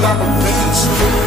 stop me.